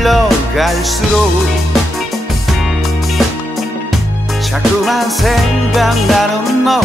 달려갈수록 자꾸만 생각나는 너.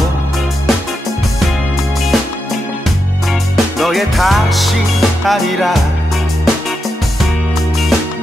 너의 다시 아니라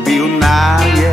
미운 나의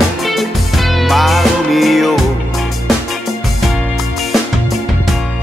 마음이요.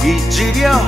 잊으려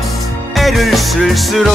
애를 쓸수록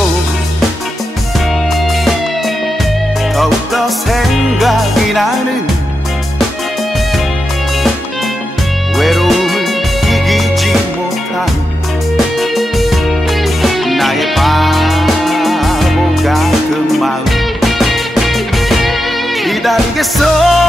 더욱더 생각이 나는 외로움을 이기지 못한 나의 바보 같은 마음 기다리겠어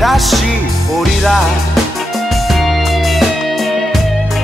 다시 오리라.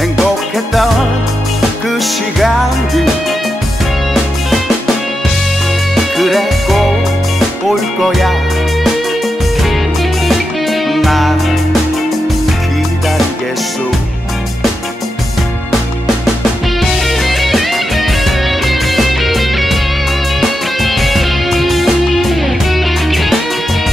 행복했던 그 시간들. 그래 꼭 올 거야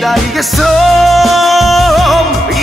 기다리겠어.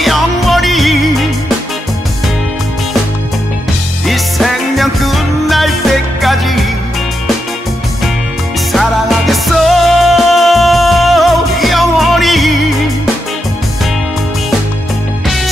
영원히 이 생명 끝날 때까지 사랑하겠어. 영원히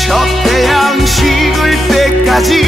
저 태양 식을 때까지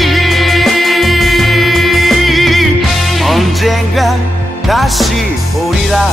언젠가 다시 오리라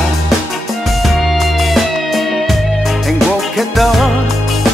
행복했던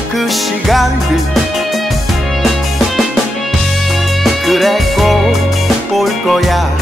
그 시간들. 그래 꼭올 거야.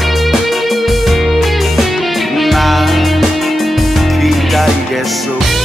난 기다리겠소